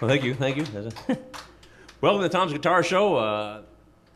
Well, thank you, thank you. Welcome to Tom's Guitar Show. Uh,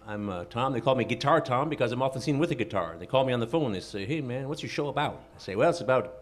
I'm uh, Tom. They call me Guitar Tom because I'm often seen with a guitar. They call me on the phone. They say, "Hey, man, what's your show about?" I say, "Well, it's about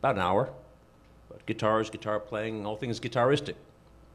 about an hour, about guitars, guitar playing, all things guitaristic."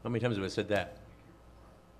How many times have I said that?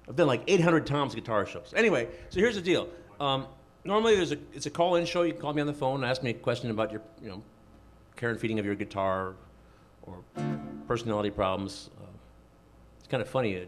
I've done like 800 Tom's Guitar shows. Anyway, so here's the deal. Um, normally, there's a it's a call-in show. You can call me on the phone and ask me a question about your you know care and feeding of your guitar or personality problems. Uh, kind of funny. Uh,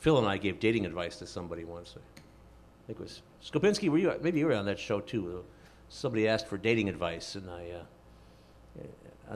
Phil and I gave dating advice to somebody once. I think it was Skopinski. Were you? Maybe you were on that show too. Uh, Somebody asked for dating advice, and I, uh, I,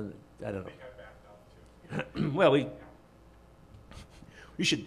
I don't know. well, we we should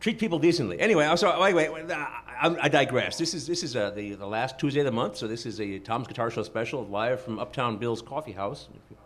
treat people decently. Anyway, I'm sorry. Wait, wait. I, I digress. This is this is uh, the the last Tuesday of the month, so this is a Tom's Guitar Show special live from Uptown Bill's Coffee House. If you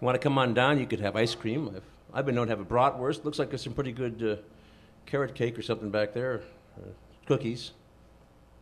want to come on down, you could have ice cream. I've been known to have a bratwurst. Looks like there's some pretty good uh, carrot cake or something back there. Uh, cookies,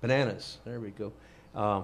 bananas. There we go. Uh,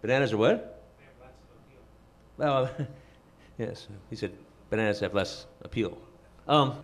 bananas are what? Well, yes. He said bananas have less appeal. Um,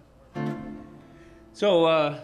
so, uh,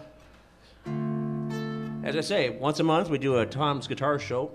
as I say, once a month we do a Tom's Guitar Show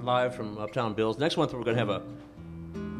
live from Uptown Bill's. Next month we're going to have a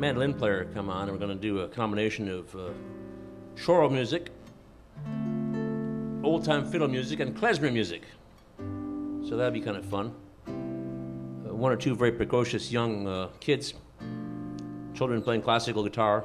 mandolin player come on, and we're going to do a combination of uh, choral music, old time fiddle music, and klezmer music. So that'd be kind of fun. Uh, one or two very precocious young uh, kids, children playing classical guitar.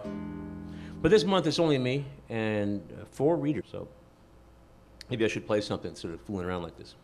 But this month it's only me and uh, four readers, so maybe I should play something sort of fooling around like this.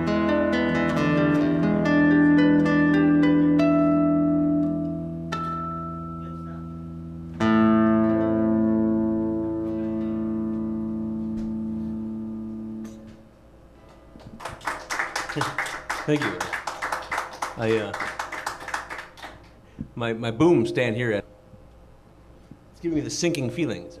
My, my boom stand here, it's giving me the sinking feelings.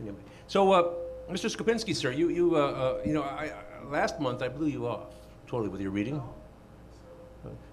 Anyway, so, uh, Mr. Skopinski, sir, you, you, uh, uh, you know, I, I, last month I blew you off totally with your reading.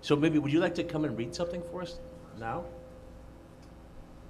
So maybe would you like to come and read something for us now?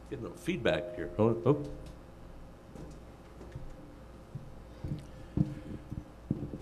Get a little feedback here. Oh, oh.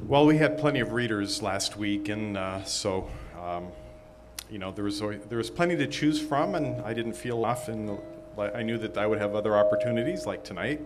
Well, we had plenty of readers last week, and uh, so um, you know there was there was plenty to choose from, and I didn't feel enough, and I knew that I would have other opportunities like tonight.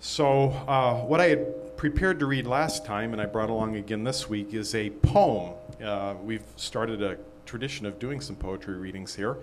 So uh, what I had prepared to read last time, and I brought along again this week, is a poem. Uh, we've started a tradition of doing some poetry readings here.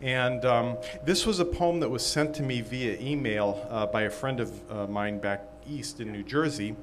And um, this was a poem that was sent to me via email uh, by a friend of uh, mine back east in New Jersey.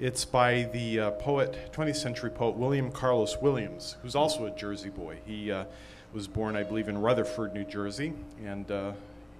It's by the uh, poet, 20th century poet William Carlos Williams, who's also a Jersey boy. He uh, was born, I believe, in Rutherford, New Jersey, and uh,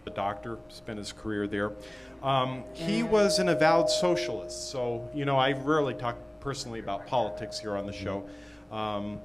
a doctor, spent his career there. Um, he was an avowed socialist, so, you know, I rarely talk personally about politics here on the show. Um,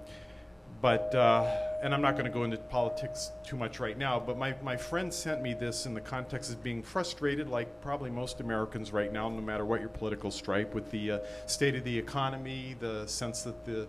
but, uh, and I'm not going to go into politics too much right now, but my, my friend sent me this in the context of being frustrated, like probably most Americans right now, no matter what your political stripe, with the uh, state of the economy, the sense that the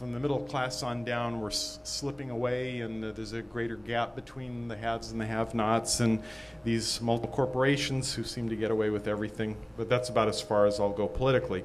from the middle class on down, we're slipping away, and uh, there's a greater gap between the haves and the have-nots, and these multiple corporations who seem to get away with everything. But that's about as far as I'll go politically.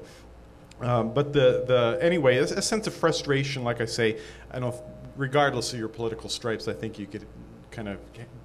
Um, but the, the anyway, a, a, sense of frustration, like I say, I don't regardless of your political stripes, I think you could kind of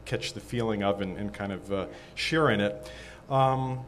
catch the feeling of and, and kind of uh, share in it. Um,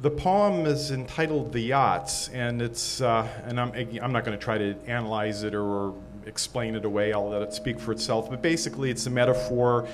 the poem is entitled "The Yachts," and it's uh, and I'm I'm not going to try to analyze it or, or explain it away. I'll let it speak for itself. But basically, it's a metaphor.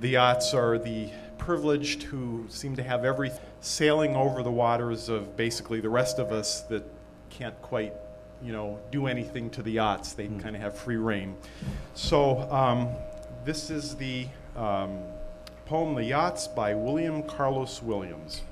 The yachts are the privileged who seem to have everything sailing over the waters of basically the rest of us that can't quite, you know, do anything to the yachts. They mm. kind of have free rein. So um, this is the um, poem "The Yachts" by William Carlos Williams,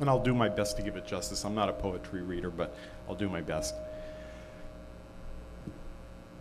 and I'll do my best to give it justice. I'm not a poetry reader, but I'll do my best.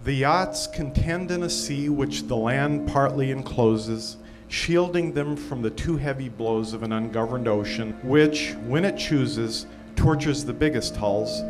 The yachts contend in a sea which the land partly encloses, shielding them from the too heavy blows of an ungoverned ocean, which, when it chooses, tortures the biggest hulls,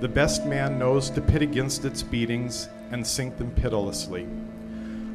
the best man knows to pit against its beatings and sink them pitilessly.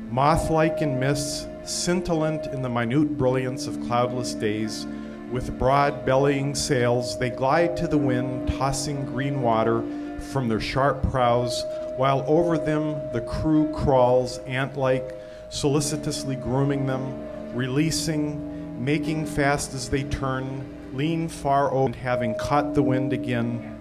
Moth like in mists, scintillant in the minute brilliance of cloudless days, with broad bellying sails, they glide to the wind, tossing green water from their sharp prows, while over them the crew crawls, ant like, solicitously grooming them, releasing, making fast as they turn, lean far over, and having caught the wind again,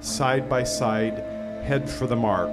side by side, head for the mark.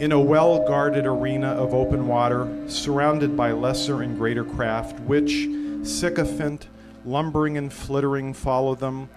In a well guarded arena of open water, surrounded by lesser and greater craft, which, sycophant, lumbering and flittering, follow them,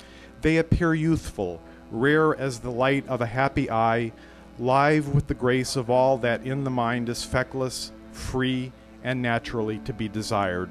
they appear youthful, rare as the light of a happy eye, live with the grace of all that in the mind is feckless, free, and naturally to be desired.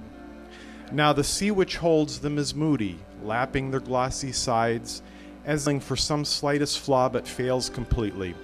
Now the sea which holds them is moody, lapping their glossy sides, as for some slightest flaw but fails completely.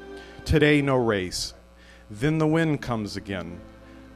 Today, no race. Then the wind comes again.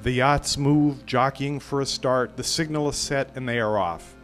The yachts move, jockeying for a start. The signal is set, and they are off.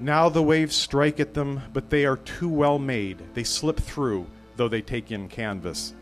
Now the waves strike at them, but they are too well made. They slip through, though they take in canvas.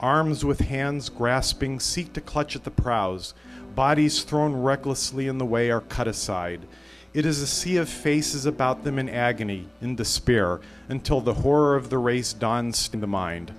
Arms with hands grasping seek to clutch at the prows. Bodies thrown recklessly in the way are cut aside. It is a sea of faces about them in agony, in despair, until the horror of the race dawns in the mind.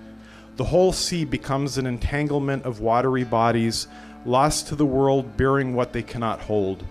The whole sea becomes an entanglement of watery bodies, lost to the world, bearing what they cannot hold.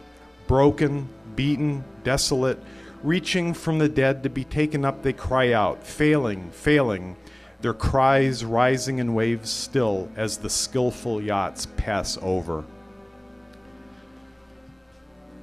Broken, beaten, desolate, reaching from the dead to be taken up, they cry out, failing, failing, their cries rising in waves still as the skillful yachts pass over.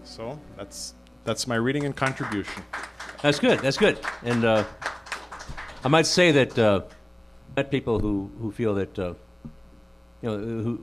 So that's that's my reading and contribution. That's good. That's good. And uh, I might say that uh, met people who, who feel that uh, you know who,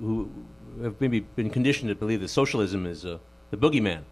who have maybe been conditioned to believe that socialism is uh, the boogeyman,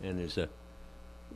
and there's a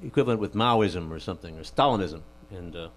equivalent with Maoism or something or Stalinism, and uh,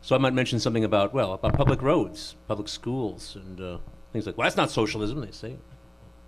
so I might mention something about well about public roads, public schools, and uh, things like, well, that's not socialism. They say,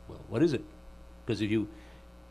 well, what is it? Because if you,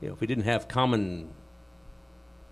you know, if we didn't have common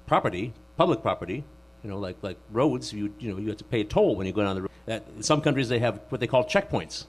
property, public property, you know, like like roads, you you know, you have to pay a toll when you go down the road. That in some countries they have what they call checkpoints.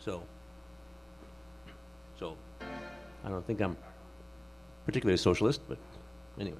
So, so I don't think I'm particularly a socialist, but anyway.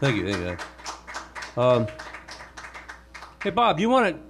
Thank you. Thank you. Um, hey, Bob, you want to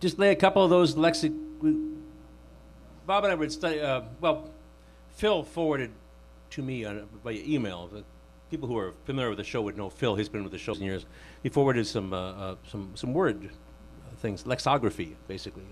just lay a couple of those lexic? Bob and I would study. Uh, well, Phil forwarded to me on, by email. The people who are familiar with the show would know Phil. He's been with the show for years. He forwarded some uh, uh, some some word things, lexography, basically.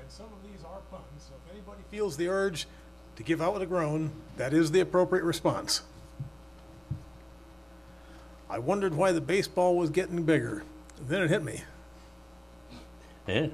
And some of these are puns, so if anybody feels the urge to give out with a groan, that is the appropriate response. I wondered why the baseball was getting bigger. Then it hit me. Yeah.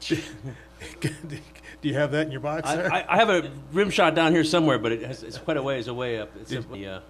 Do you have that in your box I, there? I, I have a rim shot down here somewhere, but it has, it's quite a ways away up. It's Did- up- yeah. Uh,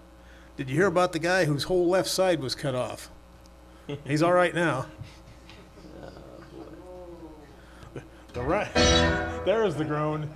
Did you hear about the guy whose whole left side was cut off? He's all right now. Oh, the right, there is the groan.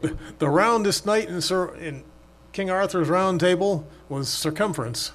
The, roundest knight in, Sir, in King Arthur's round table was circumference.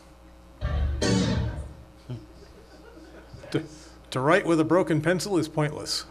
to, to write with a broken pencil is pointless.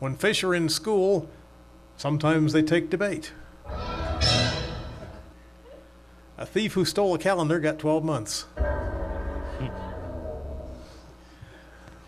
When fish are in school, sometimes they take debate. A thief who stole a calendar got 12 months.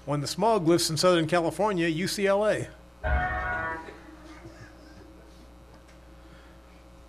when the smog lifts in Southern California, UCLA.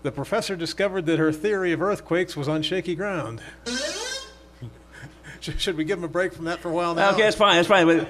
The professor discovered that her theory of earthquakes was on shaky ground. Should we give him a break from that for a while now? Okay, that's fine. That's fine.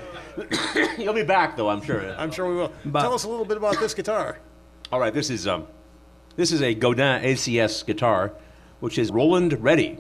You'll be back, though, I'm sure. I'm sure we will. But- Tell us a little bit about this guitar. All right, this is um, this is a Godin ACS guitar, which is Roland Ready.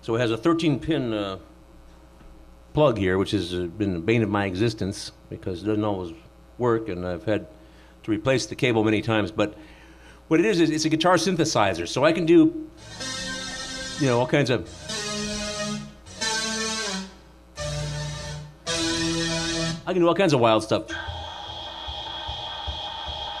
So it has a 13-pin uh, plug here, which has uh, been the bane of my existence because it doesn't always work, and I've had to replace the cable many times. But what it is is it's a guitar synthesizer, so I can do, you know, all kinds of. I can do all kinds of wild stuff.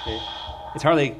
Okay. It's hardly.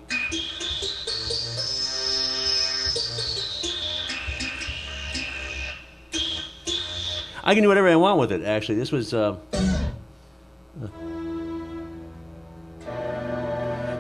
I can do whatever I want with it. Actually, this was. Uh,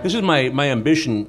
this was my my ambition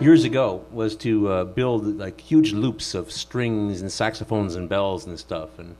years ago was to uh, build like huge loops of strings and saxophones and bells and stuff and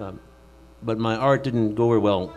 um, but my art didn't go very well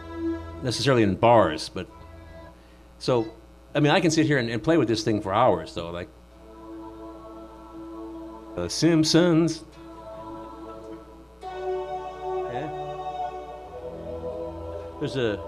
necessarily in bars but so i mean i can sit here and, and play with this thing for hours though like the simpsons yeah. there's a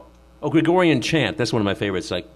oh gregorian chant. That's one of my favorites. Like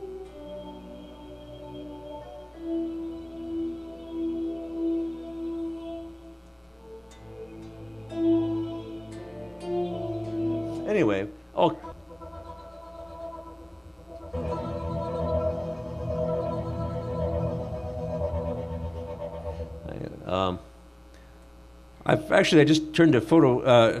actually I just turned a photo, uh,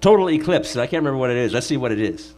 total eclipse. I can't remember what it is. Let's see what it is.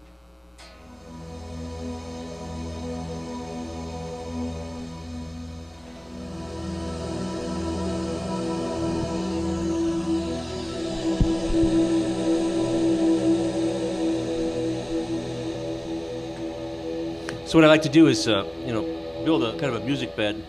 So what I like to do is, uh, you know, build a kind of a music bed.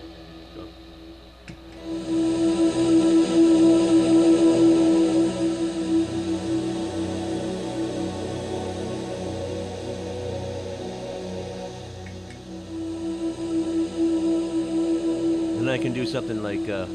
I can do something like. Uh,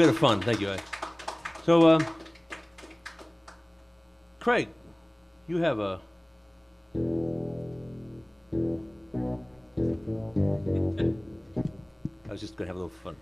bit of fun. Thank you. So, um, Craig, you have a. I was just going to have a little fun.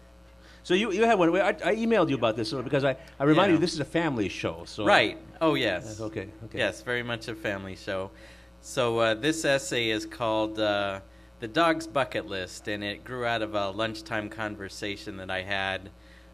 So you, you had one. I, I emailed you about this uh, because I, I reminded Yeah. you this is a family show. So Right. Oh, yes. Okay. Okay. Yes, very much a family show. So uh, this essay is called uh, "The Dog's Bucket List," and it grew out of a lunchtime conversation that I had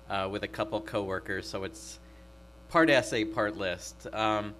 uh, with a couple coworkers. So it's part essay, part list. Um,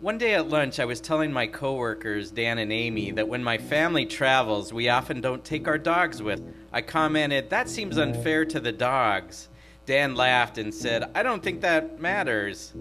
one day at lunch, I was telling my coworkers, Dan and Amy, that when my family travels, we often don't take our dogs with. I commented, That seems unfair to the dogs. Dan laughed and said, I don't think that matters.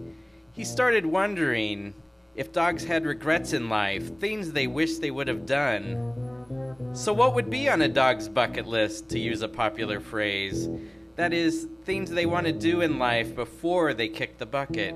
He started wondering if dogs had regrets in life, things they wish they would have done. So, what would be on a dog's bucket list, to use a popular phrase? That is, things they want to do in life before they kick the bucket.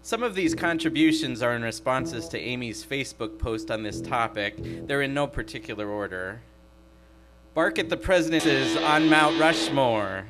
Some of these contributions are in responses to Amy's Facebook post on this topic. They're in no particular order. Bark at the President's on Mount Rushmore.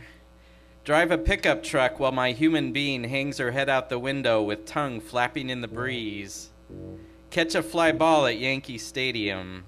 Drive a pickup truck while my human being hangs her head out the window with tongue flapping in the breeze. Catch a fly ball at Yankee Stadium.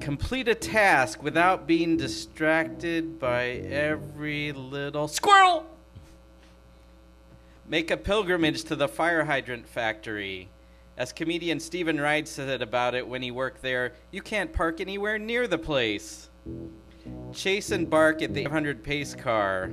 Complete a task without being distracted by every little squirrel. Make a pilgrimage to the fire hydrant factory. As comedian Steven Wright said about it when he worked there, you can't park anywhere near the place. Chase and bark at the 800 pace car.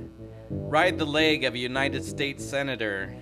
Ride the leg of a United States senator.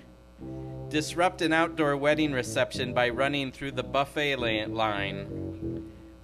Disrupt an outdoor wedding reception by running through the buffet line.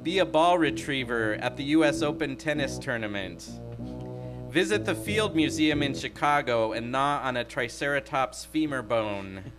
Be a ball retriever at the U.S. Open tennis tournament. Visit the Field Museum in Chicago and gnaw on a Triceratops femur bone.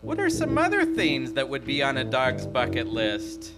What are some other things that would be on a dog's bucket list?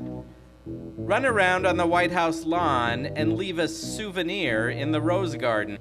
Run around on the White House lawn and leave a souvenir in the Rose Garden.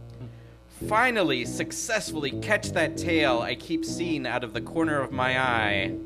Finally, successfully catch that tail I keep seeing out of the corner of my eye.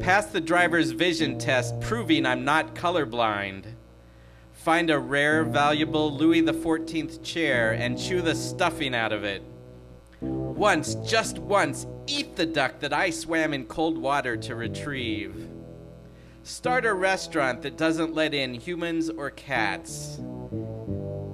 Pass the driver's vision test, proving I'm not colorblind. Find a rare, valuable Louis XIV chair and chew the stuffing out of it. Once, just once, eat the duck that I swam in cold water to retrieve. Start a restaurant that doesn't let in humans or cats.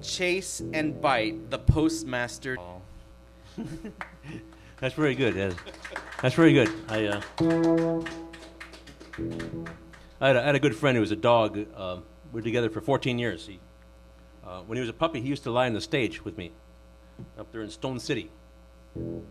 Chase and bite the postmaster. That's very good. That's, very good. I, uh, I had, a, I had a good friend who was a dog. Uh, we were together for 14 years. He, uh, when he was a puppy, he used to lie on the stage with me up there in Stone City. But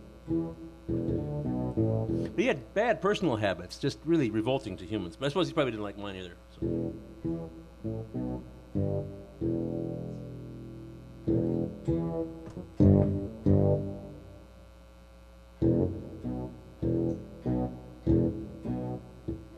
he had bad personal habits, just really revolting to humans. But I suppose he probably didn't like mine either. So.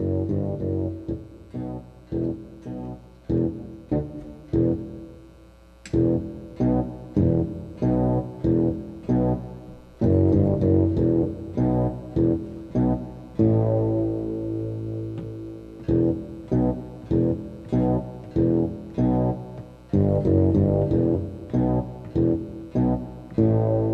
Thank you.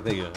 Thank, thank you.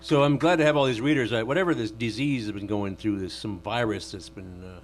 So I'm glad to have all these readers. I, whatever this disease has been going through, there's some virus that's been uh,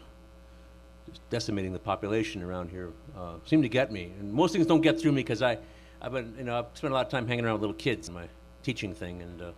decimating the population around here. Uh, seemed to get me, and most things don't get through me because I, I've been, you know, I've spent a lot of time hanging around with little kids in my teaching thing, and uh,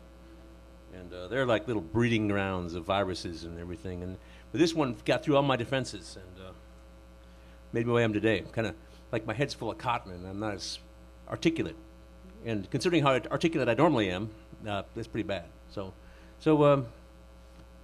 and uh, they're like little breeding grounds of viruses and everything. And but this one got through all my defenses and uh, made me who I am today. Kind of like my head's full of cotton, and I'm not as articulate. And considering how articulate I normally am, uh, that's pretty bad. So, so um,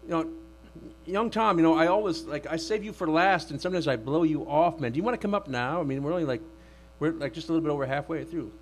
you know, young Tom, you know, I always like I save you for last, and sometimes I blow you off, man. Do you want to come up now? I mean, we're only like we're like just a little bit over halfway through,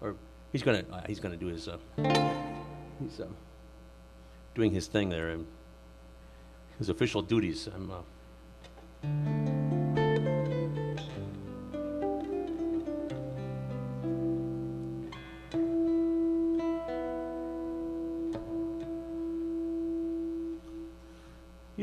or he's gonna uh, he's gonna do his uh, he's uh, doing his thing there, and his official duties. I'm. Uh,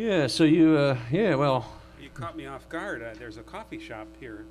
yeah. So you. Uh, yeah. Well. You caught me off guard. Uh, there's a coffee shop here.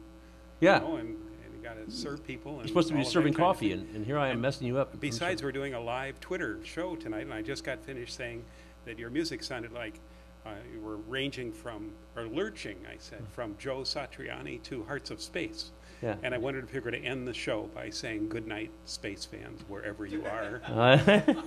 Yeah. You know, and, and you got to serve people. And You're supposed to be of that serving kind of coffee, thing. and, and here I am messing you up. Besides, we're doing a live Twitter show tonight, and I just got finished saying that your music sounded like uh, you were ranging from, or lurching, I said, from Joe Satriani to Hearts of Space. Yeah. And I wondered if you were going to end the show by saying good night, space fans, wherever you are.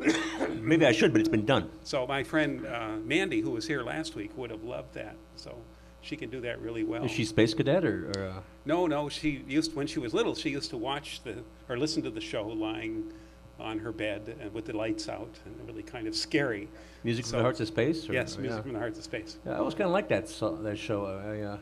maybe I should, but it's been done. so my friend uh, Mandy, who was here last week, would have loved that. So she can do that really well. Is she space cadet or? or uh, No, no. She used when she was little. She used to watch the or listen to the show lying on her bed and with the lights out and really kind of scary. music from the hearts of space? Or, Yes, or- music yeah. from the hearts of space. Yeah, I always kind of liked that so, that show. I, uh,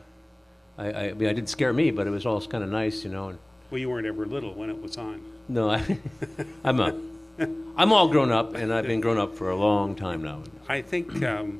I, I, I mean, it didn't scare me, but it was always kind of nice, you know. And, Well, you weren't ever little when it was on. no, I, I'm a, I'm all grown up, and I've been grown up for a long time now. I think. Um,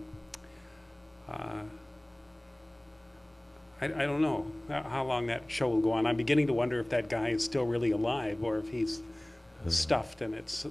uh, I, I don't know how, how long that show will go on. I'm beginning to wonder if that guy is still really alive or if he's stuffed and it's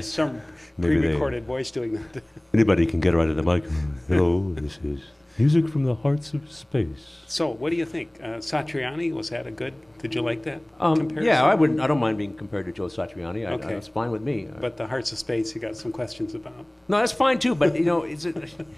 some pre-recorded voice doing that. Anybody can get right to the microphone. Hello, this is music from the hearts of space. So, what do you think? Uh, Satriani was that a good? Did you like that Um, comparison? yeah, I wouldn't. I don't mind being compared to Joe Satriani. I, I, Okay. it's fine with me. But the Hearts of Space, you got some questions about. No, that's fine too. But you know, it's a,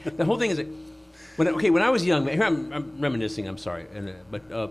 the whole thing is that when okay, when I was young, here I'm, I'm reminiscing. I'm sorry, and uh, but uh,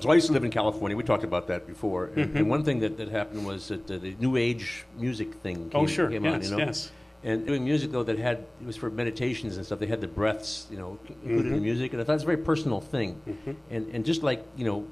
so I used to live in California. We talked about that before. And, and one thing that, that happened was that uh, the new age music thing. Came, oh, sure. came yes, on, you know. yes. And doing music though that had it was for meditations and stuff. They had the breaths, you know, included in the Mhm. music, and I thought it's a very personal thing. Mhm. And and just like you know,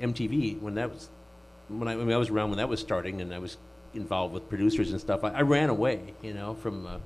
MTV when that was when I, when I was around when that was starting, and I was involved with producers and stuff. I, I ran away, you know, from uh,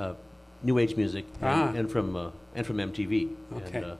uh, new age music and, Ah. and from uh, and from MTV. Okay. And, uh,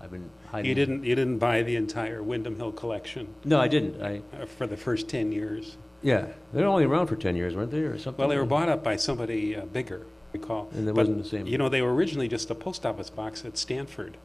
I've been hiding. You didn't. You didn't buy the entire Windham Hill collection No, I didn't. I uh, for the first ten years. Yeah, they're only around for ten years, weren't they, or something? Well, they were bought up by somebody uh, bigger. I Recall. And it But, wasn't the same. You know, they were originally just a post office box at Stanford,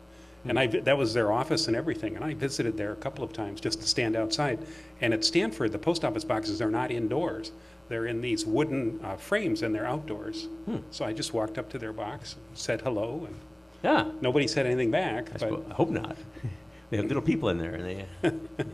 and I vi- that was their office and everything. And I visited there a couple of times just to stand outside. And at Stanford, the post office boxes are not indoors; they're in these wooden uh, frames, and they're outdoors. Hmm. So I just walked up to their box, said hello, and Yeah, nobody said anything back. I, but suppo- I hope not. they have little people in there, and they.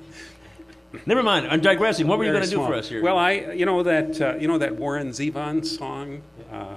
Never mind. I'm digressing. What were you Very going to do for us here? Well, I, you know that, uh, you know that Warren Zevon song, uh,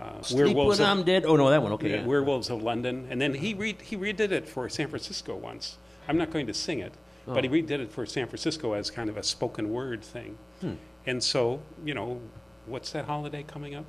uh, Sleep Werewolves when of, I'm dead. Oh no, that one. Okay. yeah, Yeah. Werewolves of London, and then he re- he redid it for San Francisco once. I'm not going to sing it, but he Oh. redid it for San Francisco as kind of a spoken word thing. Hmm. And so, you know, what's that holiday coming up?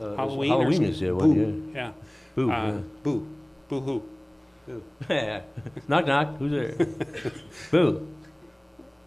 Uh, it's- Halloween. or Halloween something? is yeah, Boo. one. Yeah. Yeah. Boo. Uh, Boo. Boo hoo. yeah. knock knock. Who's there? Boo.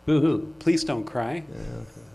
Boo hoo. Please don't cry.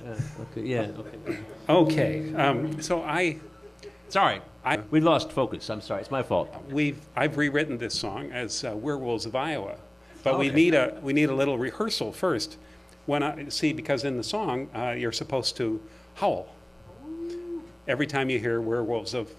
Yeah, okay. Yeah. Okay. Okay. Um, so I, Sorry. I, We lost focus. I'm sorry. It's my fault. We've I've rewritten this song as uh, Werewolves of Iowa, but we need a we need a little rehearsal first. When I see because in the song uh, you're supposed to howl every time you hear Werewolves of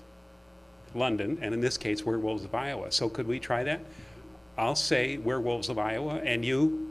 London, and in this case Werewolves of Iowa. So could we try that? I'll say Werewolves of Iowa, and you.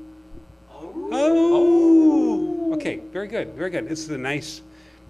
Oh. Okay. Very good. Very good. This is a nice,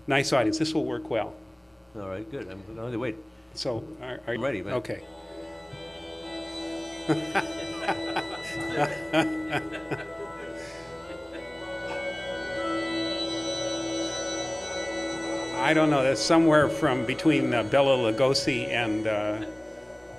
nice audience. This will work well. All right. Good. I'm going to wait. So are, are I'm ready, man. Okay. I don't know. That's somewhere from between uh, Bela Lugosi and uh,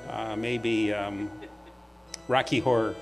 uh, maybe um, Rocky Horror.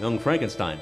Young Frankenstein.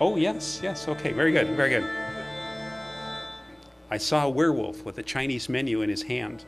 Oh, yes, yes. Okay, very good, very good. I saw a werewolf with a Chinese menu in his hand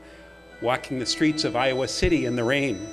walking the streets of Iowa City in the rain,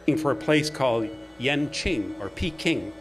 looking for a place called Yen Ching or Peking,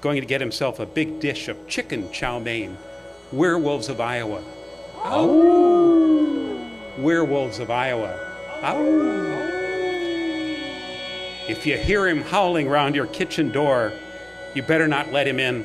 going to get himself a big dish of chicken chow mein. Werewolves of Iowa. Werewolves of Iowa. Ow. If you hear him howling round your kitchen door, you better not let him in.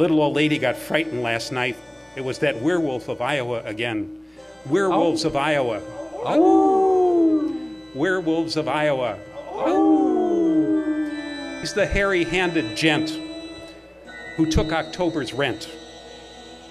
Little old lady got frightened last night. It was that werewolf of Iowa again. Werewolves of Iowa. Oh. Werewolves of Iowa. Oh. He's the hairy handed gent who took October's rent.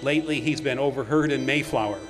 Lately, he's been overheard in Mayflower.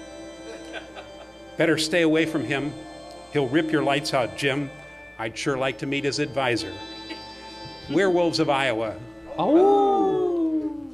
Better stay away from him. He'll rip your lights out, Jim. I'd sure like to meet his advisor. Werewolves of Iowa. Oh.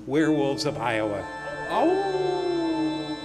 Werewolves of Iowa. Oh.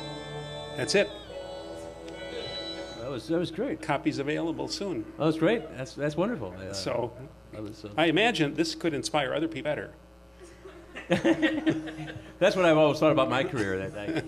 That's it. That was that was great. Copies available soon. That was great. That's that's wonderful. Uh, So that was, uh, I imagine this could inspire other people better. that's what I've always thought about my career. That I,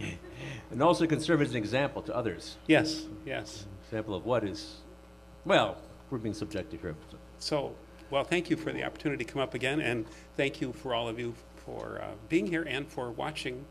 and also can serve as an example to others. Yes, yes. Example of what is, well, we're being subjective here. So, well, thank you for the opportunity to come up again, and thank you for all of you for uh, being here and for watching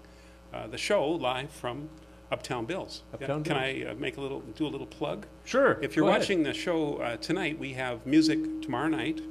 uh, the show live from Uptown Bills. Uptown Can I uh, make a little, do a little plug? Sure. If you're go ahead. watching the show uh, tonight, we have music tomorrow night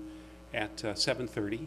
at uh, 7:30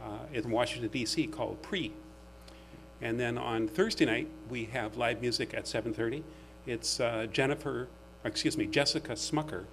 uh, in Washington D.C. called Pre. And then on Thursday night we have live music at 7:30. It's uh, Jennifer, excuse me, Jessica Smucker,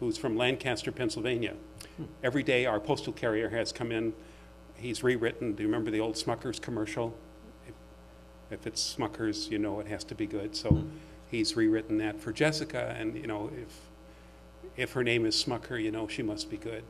who's from Lancaster, Pennsylvania. Every day our postal carrier has come in. He's rewritten. Do you remember the old Smuckers commercial? If, if it's Smuckers, you know it has to be good. So he's rewritten that for Jessica, and you know if if her name is Smucker, you know she must be good.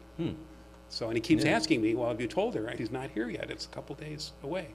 So, and he keeps asking me, well, have you told her? She's not here yet. It's a couple days away.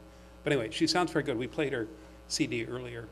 But anyway, she sounds very good. We played her CD earlier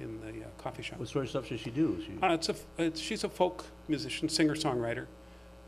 in the uh, coffee shop. What sort of stuff does she do? She, Uh, it's a, it's, she's a folk musician, singer-songwriter,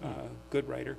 uh, good writer.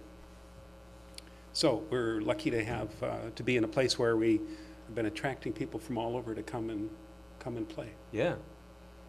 So we're lucky to have, uh, to be in a place where we have been attracting people from all over to come and, come and play. yeah.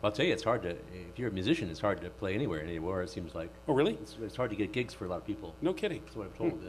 I'll tell you, it's hard to, if you're a musician, it's hard to play anywhere anymore, it seems like. Oh, really? It's, it's hard to get gigs for a lot of people. No kidding. That's what I'm told.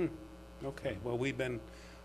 uh, Okay, well, we've been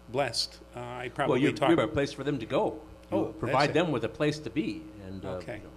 blessed. Uh, I Well, probably you, talk. you're a place for them to go. You Oh, provide them with a place to be, and uh, Okay. you know,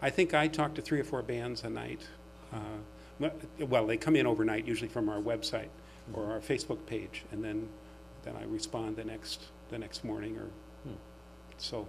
I think I talk to three or four bands a night. Uh, well, they come in overnight, usually from our website or our Facebook page, and then, then I respond the next, the next morning or, so.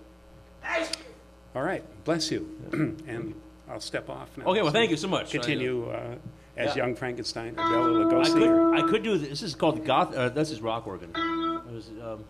All right, bless you, and I'll step off now. Okay, well, thank you so much. Continue uh, as Yeah. young Frankenstein or Bela I Lugosi. could, I could do this. This is called goth. Uh, this is rock organ. It was, um,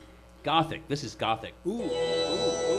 gothic. This is gothic. Ooh, ooh, ooh.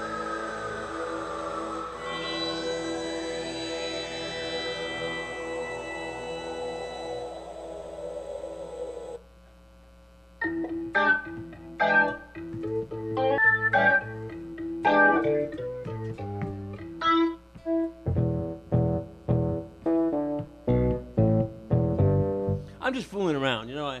just fooling around, you know. I,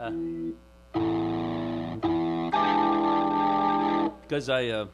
uh, because I uh,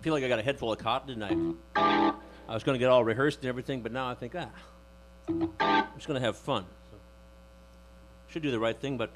feel like I got a head full of cotton tonight. I was going to get all rehearsed and everything, but now I think, ah, I'm just going to have fun. So, should do the right thing, but.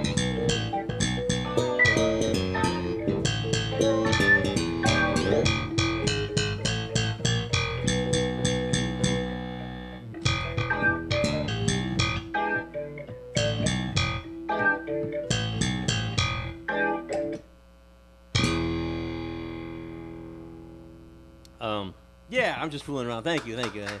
Yeah, I'm just fooling around. Thank you, thank you. I,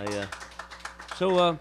I, uh, so, uh,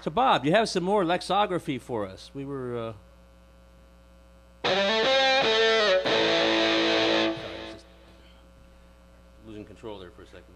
so Bob, you have some more lexography for us. We were. Uh... Sorry, just losing control there for a second.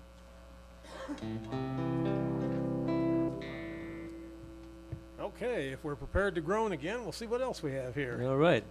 Okay, if we're prepared to groan again, we'll see what else we have here. All right.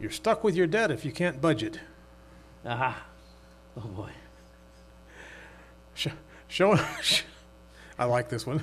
You're stuck with your debt if you can't budget. Aha. Oh boy. Sh- show. I like this one.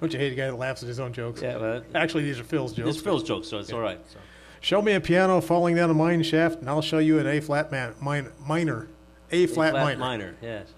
Don't you hate a guy that laughs at his own jokes? Yeah, but Actually, these are Phil's jokes. it's Phil's jokes, so it's all right. So. Show me a piano falling down a mine shaft, and I'll show you an A flat man, min, minor. A flat, minor. minor. Yes.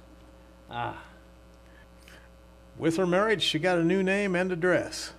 Ah. With her marriage, she got a new name and address.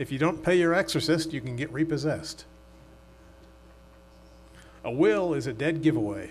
If you don't pay your exorcist, you can get repossessed. A will is a dead giveaway.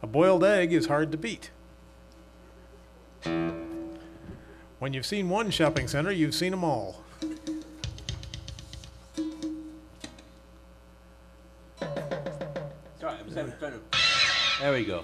A boiled egg is hard to beat. When you've seen one shopping center, you've seen them all. Sorry, I was having trying to. There we go.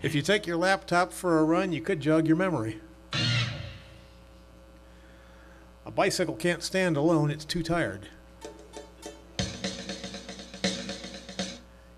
If you take your laptop for a run, you could jog your memory. Bicycle can't stand alone, it's too tired.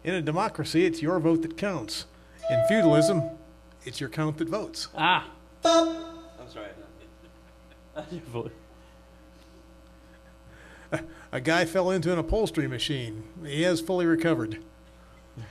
In a democracy, it's your vote that counts. In feudalism, it's your count that votes. ah. I'm sorry. Your vote. A guy fell into an upholstery machine. He has fully recovered.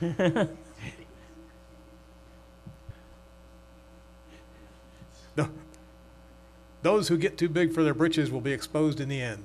Those who get too big for their britches will be exposed in the end.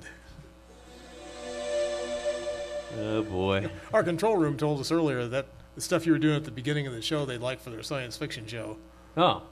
Oh boy. Our control room told us earlier that the stuff you were doing at the beginning of the show they'd like for their science fiction show. Oh.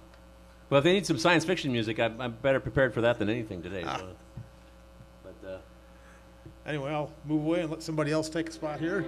Well, if they need some science fiction music, I'm, I'm better prepared for that than anything today. Ah. So. But uh, Anyway, I'll move away and let somebody else take a spot here.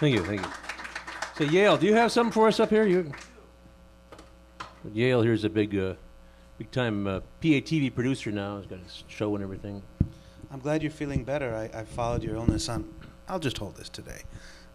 Thank you, thank you. So Yale, do you have something for us up here? You, Yale here's a big, uh, big time uh, PATV producer now. He's got a show and everything. I'm glad you're feeling better. I, I followed your illness on. I'll just hold this today.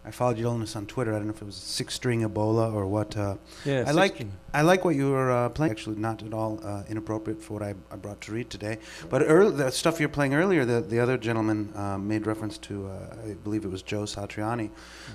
I followed illness on Twitter. I don't know if it was six string Ebola or what. Uh, Yeah, I like. I like what you were uh, playing. Actually, not at all uh, inappropriate for what I, I brought to read today. But earl the stuff you're playing earlier, the the other gentleman uh, made reference to. Uh, I believe it was Joe Satriani.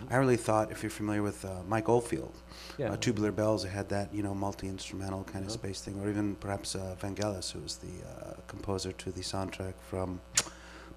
I really thought, if you're familiar with uh, Mike Oldfield, Yeah. uh, Tubular Bells, it had that you know multi-instrumental kind of space thing, or even perhaps uh, Vangelis, who was the uh, composer to the soundtrack from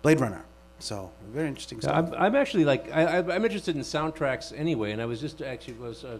Blade Runner. So very interesting stuff. I'm, I'm actually like I, I'm interested in soundtracks anyway, and I was just actually was uh,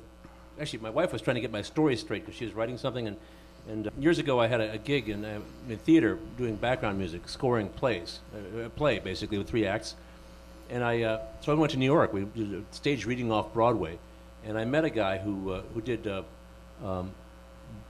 actually my wife was trying to get my story straight because she was writing something, and and uh, years ago I had a, a gig in, uh, in theater doing background music, scoring plays, uh, a play basically with three acts, and I uh, so I went to New York. We did a stage reading off Broadway, and I met a guy who uh, who did uh, um,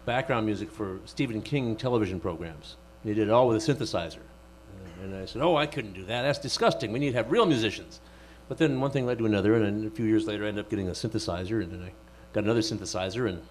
background music for Stephen King television programs. And he did it all with a synthesizer. And I said, "Oh, I couldn't do that. That's disgusting. We need to have real musicians." But then one thing led to another, and then a few years later, I ended up getting a synthesizer, and then I got another synthesizer, and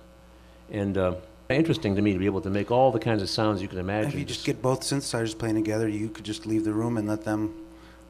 and uh, interesting to me to be able to make all the kinds of sounds you can imagine. if you just get both synthesizers playing together, you could just leave the room and let them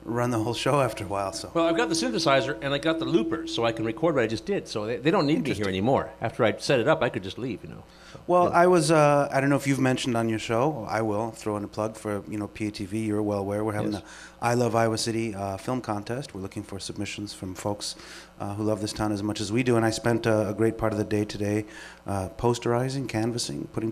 run the whole show after a while. So well, I've got the synthesizer and I got the loopers, so I can record what I just did. So they, they don't need me here anymore. After I set it up, I could just leave. You know. Well, I was. Uh, I don't know if you've mentioned on your show. I will throw in a plug for you know PATV. You're well aware we're having Yes. the I Love Iowa City uh, film contest. We're looking for submissions from folks uh, who love this town as much as we do. And I spent uh, a great part of the day today uh, posterizing, canvassing, putting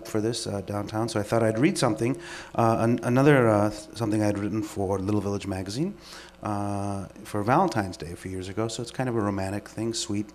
for this uh, downtown. So I thought I'd read something. Uh, an- another th- something I'd written for Little Village magazine for Valentine's Day a few years ago. So it's kind of a romantic thing, sweet.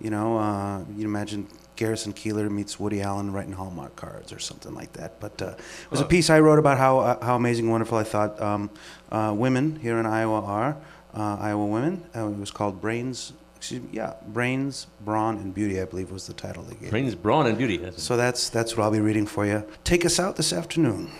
You know, you imagine Garrison Keillor meets Woody Allen writing Hallmark cards or something like that. But uh, it was a piece I wrote about how uh, how amazing, and wonderful I thought um, uh, women here in Iowa are. Uh, Iowa women. Uh, it was called Brains. Excuse me. Yeah, Brains, Brawn, and Beauty. I believe was the title they gave. Brains, brawn, and beauty. That's So that's that's what I'll be reading for you. Take us out this afternoon.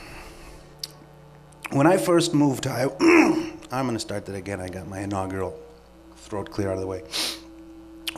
When I first moved to Iowa, I'm going to start that again. I got my inaugural throat clear out of the way.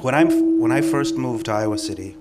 When I'm, when I first moved to Iowa City,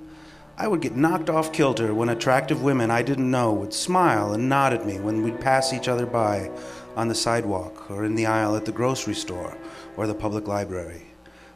I would get knocked off kilter when attractive women I didn't know would smile and nod at me when we'd pass each other by on the sidewalk or in the aisle at the grocery store or the public library.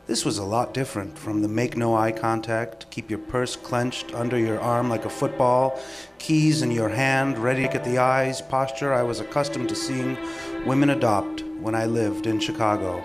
This was a lot different from the make no eye contact, keep your purse clenched under your arm like a football, keys in your hand, ready to get the eyes posture I was accustomed to seeing women adopt when I lived in Chicago.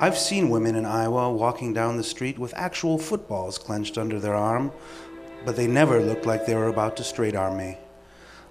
I've seen women in Iowa walking down the street with actual footballs clenched under their arm, but they never looked like they were about to straight arm me.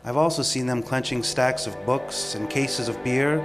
I've also seen them clenching stacks of books and cases of beer,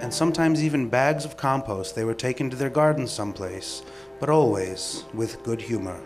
and sometimes even bags of compost they were taking to their gardens someplace, but always with good humor.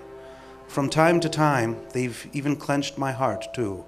From time to time, they've even clenched my heart, too,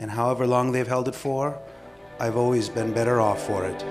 and however long they've held it for, I've always been better off for it.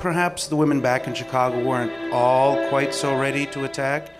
Perhaps the women back in Chicago weren't all quite so ready to attack,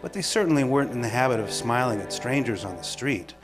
but they certainly weren't in the habit of smiling at strangers on the street.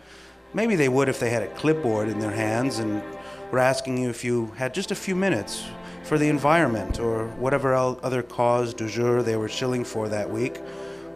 Maybe they would if they had a clipboard in their hands and were asking you if you had just a few minutes for the environment or whatever other cause du jour they were shilling for that week,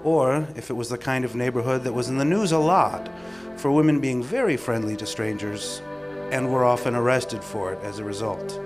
or if it was the kind of neighborhood that was in the news a lot for women being very friendly to strangers and were often arrested for it as a result.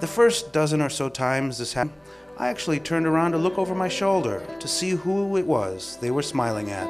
The first dozen or so times this happened, I actually turned around to look over my shoulder to see who it was they were smiling at.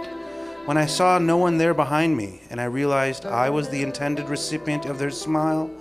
When I saw no one there behind me and I realized I was the intended recipient of their smile,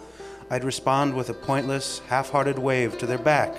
I'd respond with a pointless, half hearted wave to their back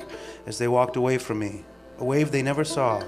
as they walked away from me, a wave they never saw,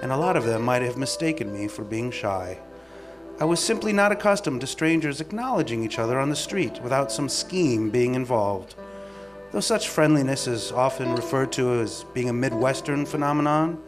and a lot of them might have mistaken me for being shy. I was simply not accustomed to strangers acknowledging each other on the street without some scheme being involved. Though such friendliness is often referred to as being a Midwestern phenomenon,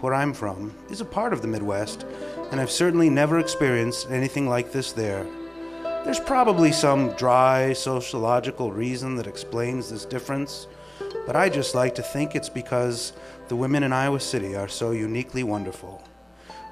where I'm from is a part of the Midwest, and I've certainly never experienced anything like this there. There's probably some dry sociological reason that explains this difference, but I just like to think it's because the women in Iowa City are so uniquely wonderful.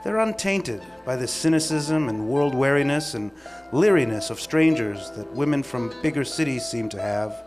They're untainted by the cynicism and world weariness and leeriness of strangers that women from bigger cities seem to have.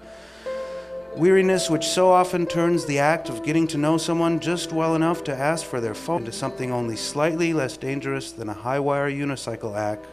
Weariness, which so often turns the act of getting to know someone just well enough to ask for their phone into something only slightly less dangerous than a high wire unicycle act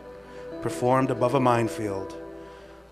performed above a minefield.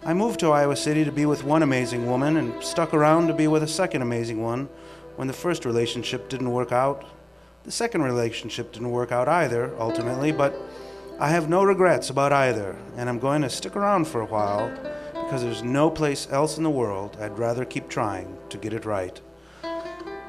I moved to Iowa City to be with one amazing woman and stuck around to be with a second amazing one when the first relationship didn't work out. The second relationship didn't work out either, ultimately, but I have no regrets about either, and I'm going to stick around for a while because there's no place else in the world I'd rather keep trying to get it right.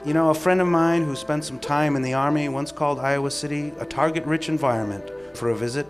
You know, a friend of mine who spent some time in the Army once called Iowa City a target rich environment for a visit,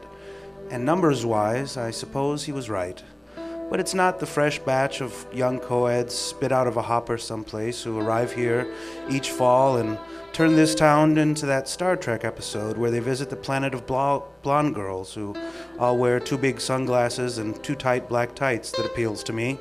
and numbers wise, I suppose he was right. But it's not the fresh batch of young coeds spit out of a hopper someplace who arrive here each fall and turn this town into that Star Trek episode where they visit the planet of blonde girls who all wear too big sunglasses and too tight black tights that appeals to me.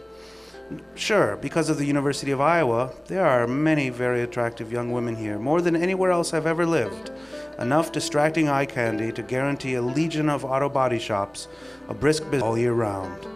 Sure, because of the University of Iowa, there are many very attractive young women here, more than anywhere else I've ever lived. Enough distracting eye candy to guarantee a legion of auto body shops, a brisk business all year round.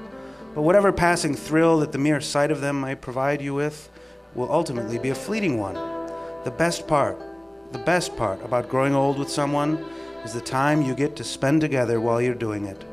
But whatever passing thrill that the mere sight of them might provide you with will ultimately be a fleeting one. The best part, the best part about growing old with someone is the time you get to spend together while you're doing it.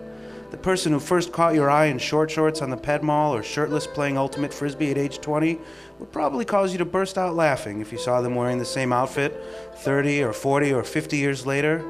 The person who first caught your eye in short shorts on the ped mall or shirtless playing ultimate frisbee at age 20 would probably cause you to burst out laughing if you saw them wearing the same outfit 30 or 40 or 50 years later.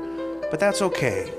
But that's okay,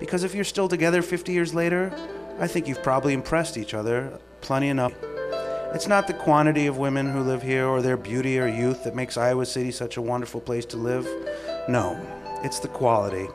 because if you're still together 50 years later, I think you've probably impressed each other plenty enough. It's not the quantity of women who live here or their beauty or youth that makes Iowa City such a wonderful place to live. No, it's the quality.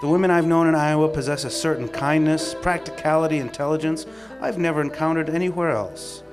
The women I've known in Iowa possess a certain kindness, practicality, intelligence I've never encountered anywhere else.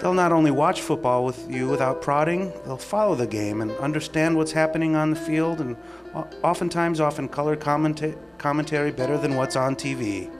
They'll not only watch football with you without prodding, they'll follow the game and understand what's happening on the field and oftentimes often color commenta- commentary better than what's on TV.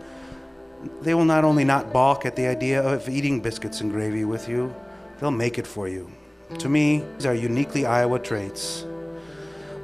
They will not only not balk at the idea of eating biscuits and gravy with you, they'll make it for you. To me, these are uniquely Iowa traits.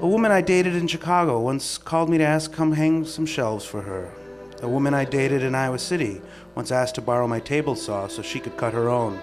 A woman I dated in Chicago once called me to ask come hang some shelves for her. A woman I dated in Iowa City once asked to borrow my table saw so she could cut her own.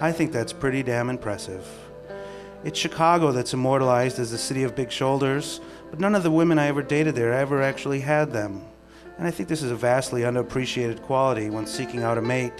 I think that's pretty damn impressive. It's Chicago that's immortalized as the city of big shoulders, but none of the women I ever dated there ever actually had them and I think this is a vastly underappreciated quality when seeking out a mate.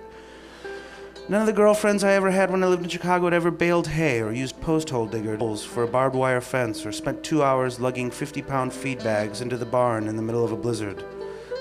None of the girlfriends I ever had when I lived in Chicago had ever baled hay or used post hole digger diggers for a barbed wire fence or spent two hours lugging 50 pound feed bags into the barn in the middle of a blizzard.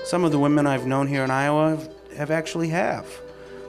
Some of the women I've known here in Iowa have, have actually have.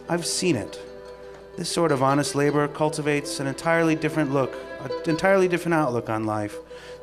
I've seen it. This sort of honest labor cultivates an entirely different look, an entirely different outlook on life.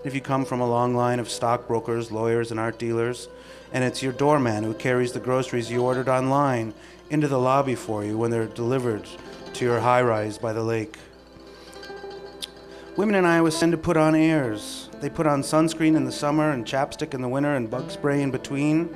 If you come from a long line of stockbrokers, lawyers, and art dealers, and it's your doorman who carries the groceries you ordered online into the lobby for you when they're delivered to your high rise by the lake. Women in Iowa tend to put on airs. They put on sunscreen in the summer and chapstick in the winter and bug spray in between,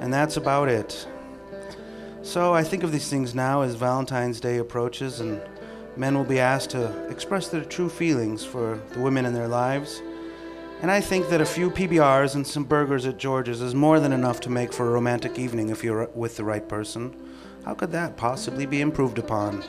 and that's about it. So I think of these things now as Valentine's Day approaches and men will be asked to express their true feelings for the women in their lives. And I think that a few PBRs and some burgers at George's is more than enough to make for a romantic evening if you're with the right person. How could that possibly be improved upon?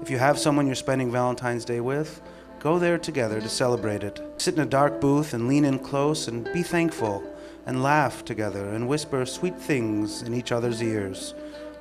If you have someone you're spending Valentine's Day with, go there together to celebrate it. Sit in a dark booth and lean in close and be thankful and laugh together and whisper sweet things in each other's ears.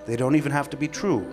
They don't even have to be true,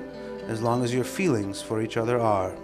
as long as your feelings for each other are.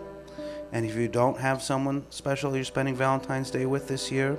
And if you don't have someone special you're spending Valentine's Day with this year,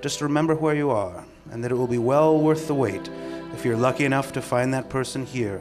just remember where you are and that it will be well worth the wait if you're lucky enough to find that person here.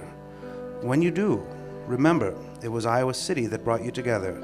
When you do, remember it was Iowa City that brought you together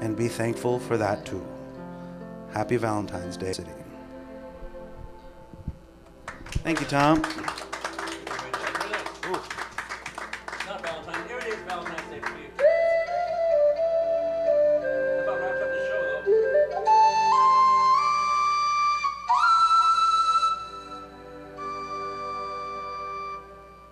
and be thankful for that too. Happy Valentine's Day, City. Thank you, Tom.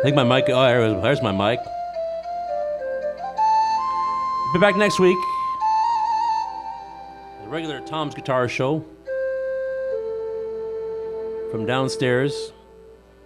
I think my mic. Oh, there's my mic. Be back next week. The regular Tom's Guitar Show. from downstairs.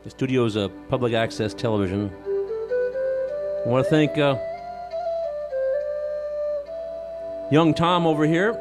The studio is a public access television. I want to thank uh, young Tom over here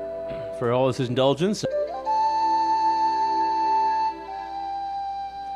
for all his indulgence.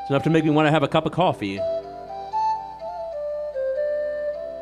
It's enough to make me want to have a cup of coffee.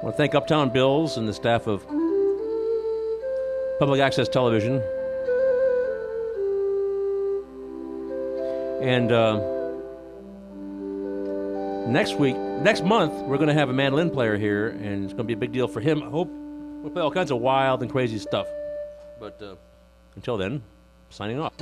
I want to thank Uptown Bills and the staff of Public Access Television. And uh, next week, next month, we're going to have a mandolin player here, and it's going to be a big deal for him. I hope we'll play all kinds of wild and crazy stuff. But uh, until then, signing off.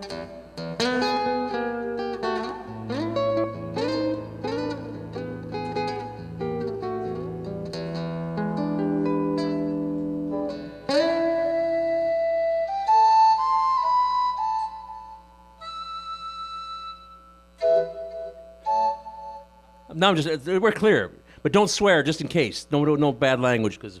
No, I'm just we're clear, but don't swear just in case. No, no, no bad language because